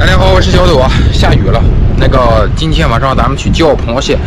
大家好，我是小朵啊。下雨了，那个今天晚上咱们去钓螃蟹，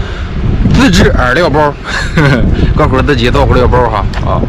自制饵料包，光棍自己造饵料包哈啊！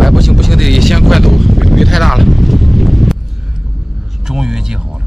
哎，不行不行，得先快走，雨太大了。终于系好了，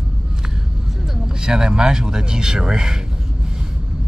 现在满手的鸡屎味儿。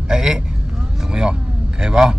哎，怎么样？可以吧？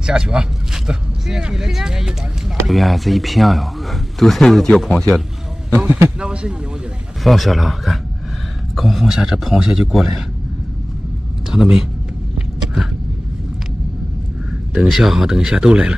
下去啊，走。这边这一片呀，都在这钓螃蟹了。那不是你，我觉得。放下了，看，刚放下，这螃蟹就过来了，看到没？看，等一下哈，等一下，都来了。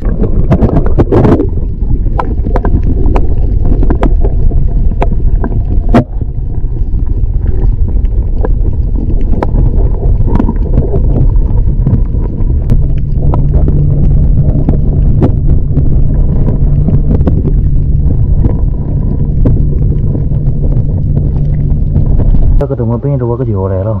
这个怎么奔着我个脚来了？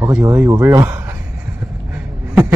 我个脚有味儿吗？开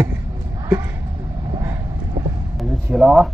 始起了啊！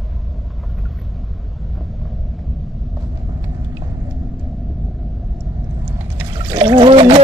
哎呀，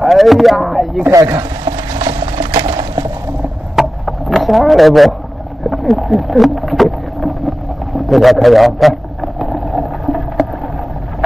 哎呀，你看看，你下来不？这下可以啊，看。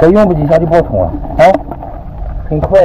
再用不几下就爆冲了啊！很快，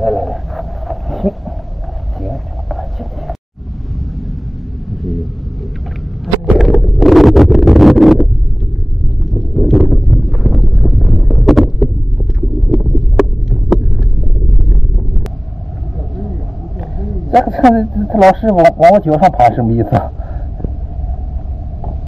来来来，行行。这个这这老是往往我脚上爬，什么意思？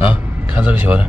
啊，看这个小的，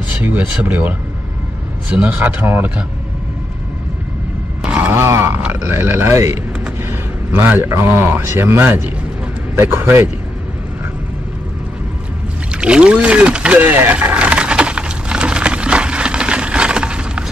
吃鱼也吃不了了。只能哈汤了，看啊！来来来，慢点啊，先慢点，再快点。哇塞！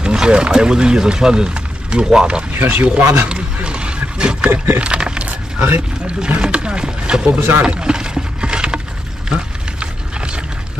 成蟹，哎呀，我这意思全是油花子，全是油花子。啊嘿，这活不下来。啊，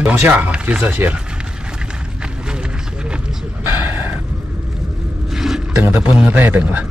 往下哈，就这些了。等的不能再等了，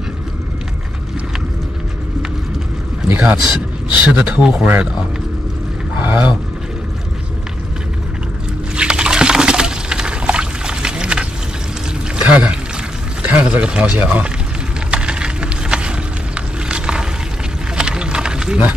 你看吃吃的偷欢的啊！哎呦，看看看看这个螃蟹啊！来，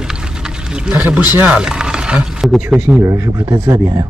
它还不下来啊！这个缺心眼是不是在这边呀？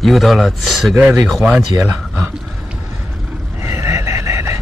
又到了吃个的环节了啊！来来来来来，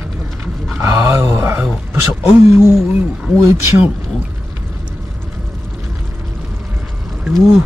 哎呦哎呦，不是！哎呦，我天！呜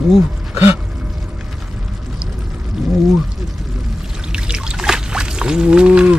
呜，看，呜呜。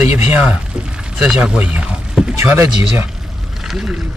这一片，这下过瘾啊！全在底下，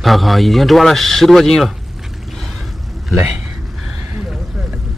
看看已经抓了十多斤了。来，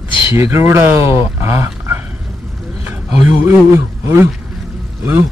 起钩了啊！哎呦哎呦哎呦哎呦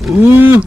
哎呦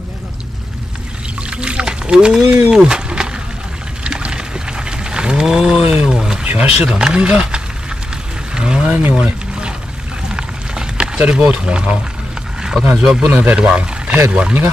哎呦哎呦！全是的，你看，哎牛嘞！这里爆桶了哈！我看说不能再抓了，太多了。你看，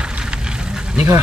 你看，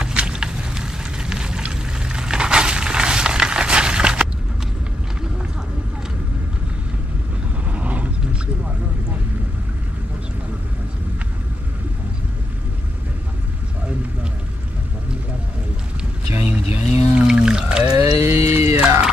坚硬坚硬，哎呀，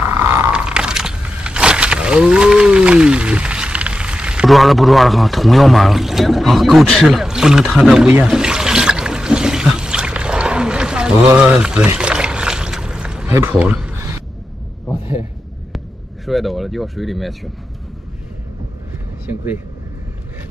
哦。抓了，不抓了哈，桶要满了啊，够吃了，不能贪得无厌。哇塞，还跑了！刚才摔倒了，掉水里面去了。幸亏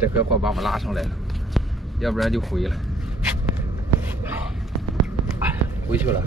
这块货把我拉上来了，要不然就毁了。回去了，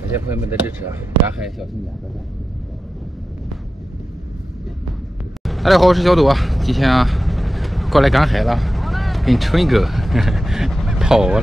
感谢朋友们的支持啊！赶海小心点，再见。大家好，我是小朵。今天啊，过来赶海了，给你吹一个，跑了。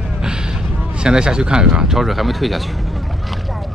现在下去看看，潮水还没退下去。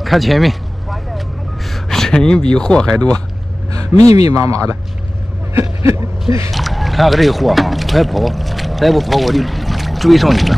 看前面，人比货还多，密密麻麻的。看看这个货哈，快跑！再不跑我就追上你了。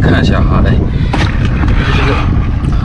看一下哈，来，这个，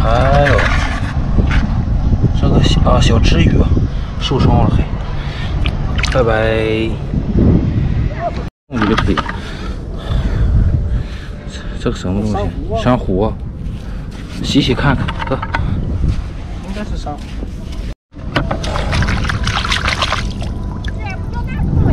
哎呦，这个小啊小池鱼受伤了还。拜拜。你的腿，这个什么东西？珊瑚，洗洗看看，走。应该是珊瑚。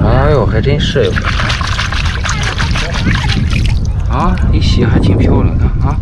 哎呦，还真是哟！啊，一洗还挺漂亮，的啊。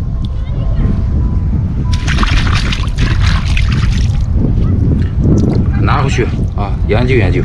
拿回去啊，研究研究。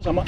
什么？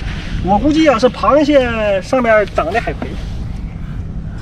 我估计啊是螃蟹上面长的海葵。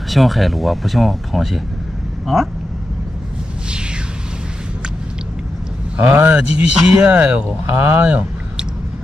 像海螺，不像螃蟹。啊？哎呀，寄居蟹哟！哎呦，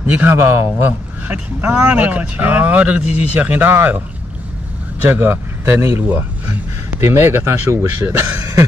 你看吧，我还挺大呢，我去。啊，这个寄居蟹很大哟。这个在内陆 得卖个三十五十的，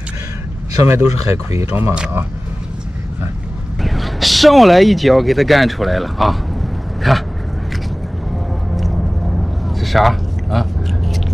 上面都是海葵，长满了啊。上来一脚给它干出来了啊！看。这啥啊？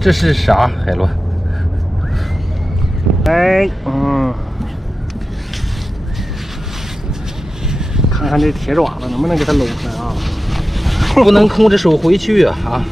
这是啥海螺？哎，嗯，看看这铁爪子能不能给它搂开啊？不能空着手回去啊！啊，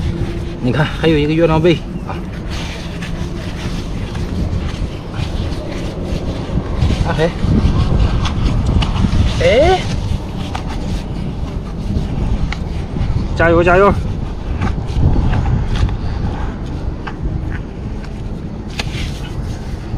你看还有一个月亮背啊！阿黑，哎，加油加油！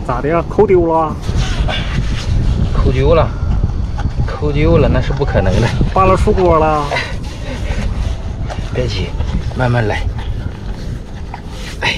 咋的呀？抠丢了？抠丢了，抠丢了那是不可能的。扒拉出锅了？别急，慢慢来。哎，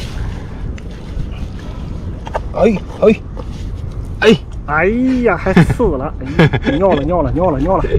哎哎哎哎呀，还死了！尿了尿了尿了尿了！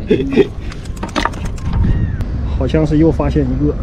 好像是又发现一个。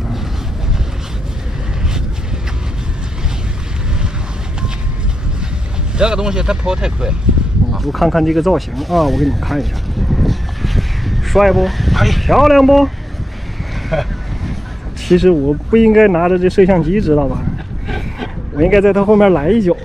这个东西它跑太快，我看看这个造型啊，我给你们看一下，帅不？漂亮不？其实我不应该拿着这摄像机，知道吧？我应该在它后面来一脚，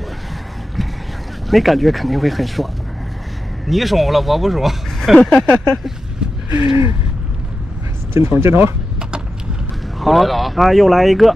那感觉肯定会很爽。你爽了，我不爽。镜头，镜头，好啊，又来一个，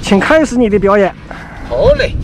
请开始你的表演。好嘞。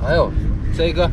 还有这个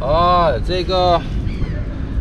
啊，这个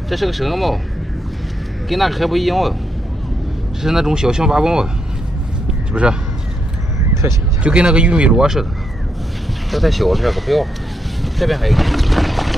这是个什么？跟那个还不一样哦，这是那种小象拔蚌，是不是？特新就跟那个玉米螺似的。这太小了，这个不要。这边还有一个。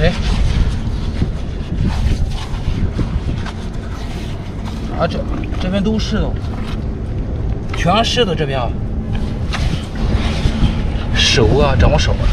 谁？啊，这这边都是的。全是的这边啊，熟啊，长熟啊，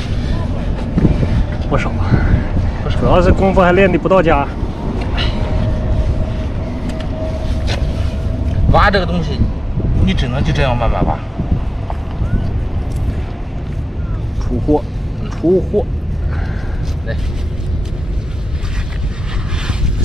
不熟，主要是功夫还练的不到家。挖这个东西，你只能就这样慢慢挖。出货，出货，来，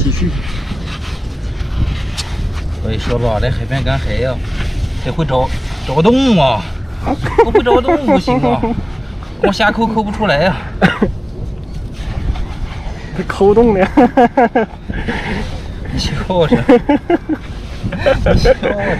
继续。所以说吧，来海边赶海呀。得会找找洞啊！我不找洞不行啊！我瞎抠抠不出来呀！这抠洞呢？你笑着，你笑着，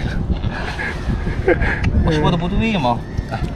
我说的不对吗？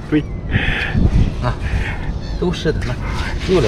对，啊，都是的，那又来，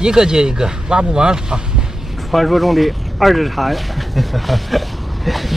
一个接一个，挖不完了啊！传说中的。二指禅，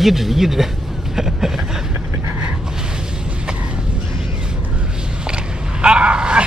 一 指一指，啊！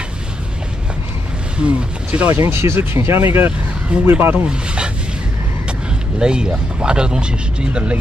嗯，这造型其实挺像那个乌龟八洞。累呀，挖这个东西是真的累。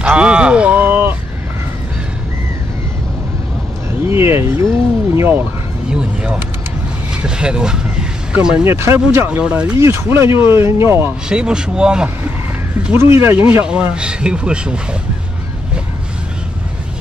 出货！又尿了，又尿，这太多。哥们儿，你也太不讲究了，一出来就尿啊！谁不说嘛？不注意点影响吗？谁不说？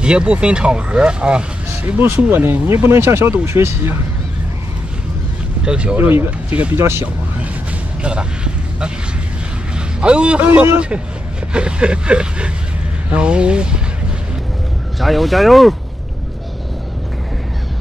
也不分场合啊。谁不说呢？你不能向小董学习啊。这个小，又一个，这个比较小啊。这个大。啊！哎呦呦！哎呦呦！然后，加油加油！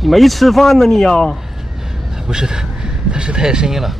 你没吃饭呢你呀？不是的。它是太深了，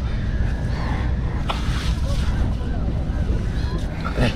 哎，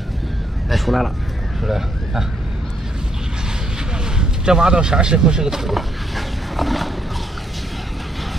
哎，出来了，出来了啊！这挖到啥时候是个头？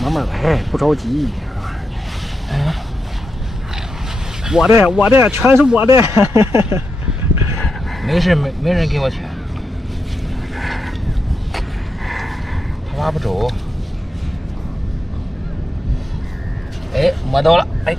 慢慢来，不着急。哎，我的，我的，全是我的。没事，没没人给我钱。他挖不着。哎，摸到了！哎，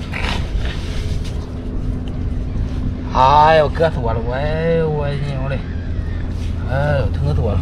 哎呦，硌死我了！我哎，我娘嘞！哎呦，疼死我了！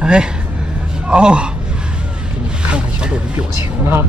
哎，哦，给你看看小豆的表情啊！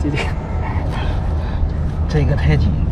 这这这，这个太紧。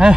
哎呀，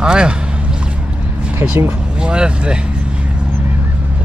哎呀，太辛苦！哇塞，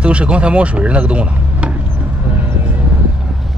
都是刚才冒水的那个洞呢。嗯，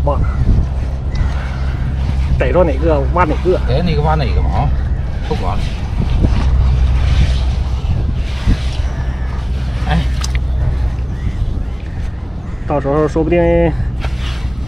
挖，逮着哪个挖哪个，逮哪个挖哪个啊！不管了。哎，到时候说不定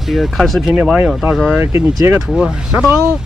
这个看视频的网友，到时候给你截个图，小刀。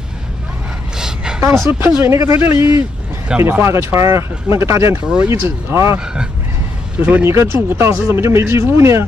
当时喷水那个在这里，给你画个圈弄个大箭头一指啊，就说你个猪，当时怎么就没记住呢？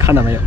看到没有？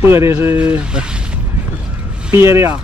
播的是不是憋的呀？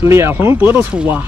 脸红脖子粗啊！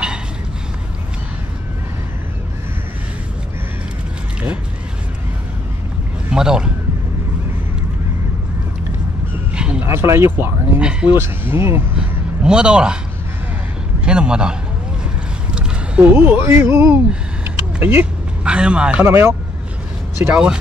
摸到了，拿出来一晃，你忽悠谁呢？摸到了，真的摸到了。哦，哎呦，哎呀，哎呀妈呀！看到没有？这家伙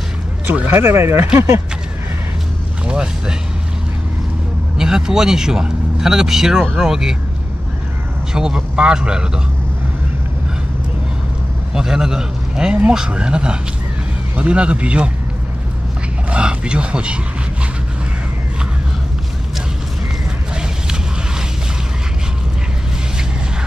嘴还在外边。哇塞！你还坐进去吗？它那个皮肉让我给全部扒出来了都。刚才那个，哎，冒水的那个，我对那个比较。啊，比较好奇。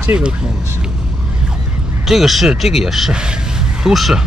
这个可能是，这个是，这个也是，都是。啊，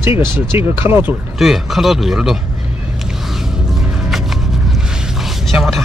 这个是，这个看到嘴了。对，看到嘴了都。先挖它。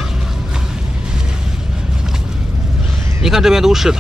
你看这边都是的。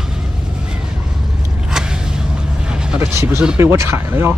那这岂不是被我踩了呀？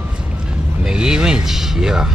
没问题啊。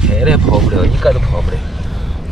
谁也跑不了，一个都跑不了。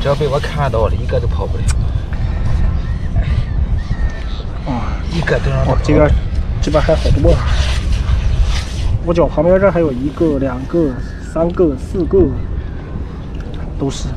只要被我看到了，一个都跑不了。啊，一个都让。哦，这边，这边还好多。我脚旁边这还有一个、两个、三个、四个，都是。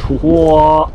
出货！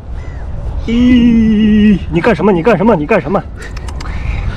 咦，你干什么？你干什么？你干什么？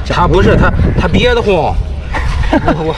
他不是他，他憋得慌。我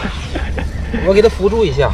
我给他辅助一下。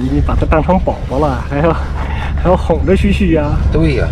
你把它当成宝宝了，还要还要哄着嘘嘘呀？对呀，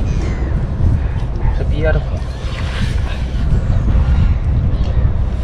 是憋着哄。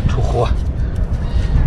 出货，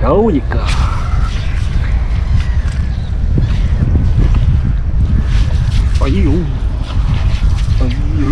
又一个。哎呦，哎呦，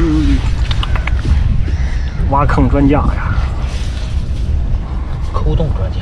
挖坑专家呀，抠洞专家。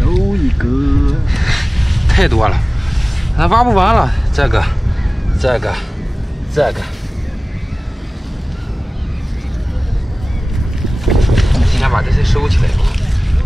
又一个，太多了，咱挖不完了，这个这个这个。今天把这些收起来吧，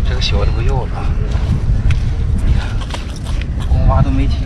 这个小的不要了。你看，工挖都没钱。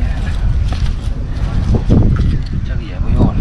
这个也不要了。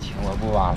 行，我不挖了，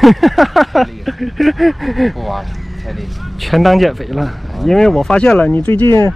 哈哈哈哈。太累了。全当减肥了，因为我发现了你最近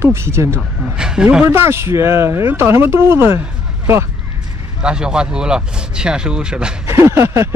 肚皮见长啊，你又不是大雪，长什么肚子，是吧？大雪化头了，欠收拾了。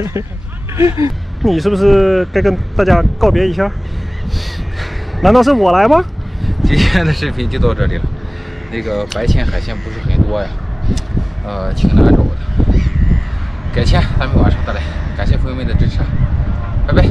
你是不是该跟大家告别一下？难道是我来吗？今天的视频就到这里了。那个白天海鲜不是很多呀，呃，挺难找的。改天咱们晚上再来。感谢朋友们的支持，拜拜。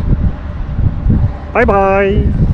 拜拜。